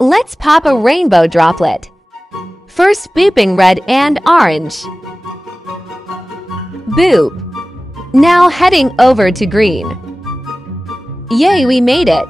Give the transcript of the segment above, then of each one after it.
Let's pop a rainbow droplet. First booping red and orange. Boop. Now heading over to green. Yay, we made it.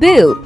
Boop.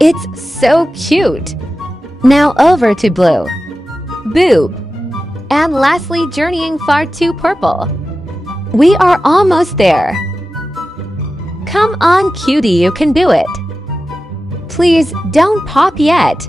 It's so cute. Now over to blue. Boop. And lastly, journeying far to purple. We are almost there. Come on, cutie, you can do it. Please don't pop yet.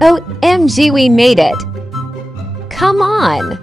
Oh, OMG, we made it. Come on.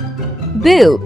Boo.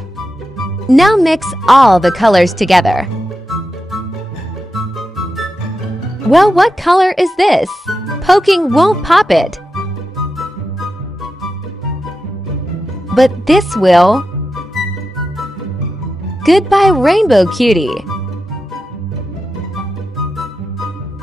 Now mix all the colors together. Well, what color is this? Poking won't pop it. But this will. Goodbye, Rainbow Cutie.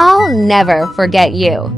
I'll never forget you.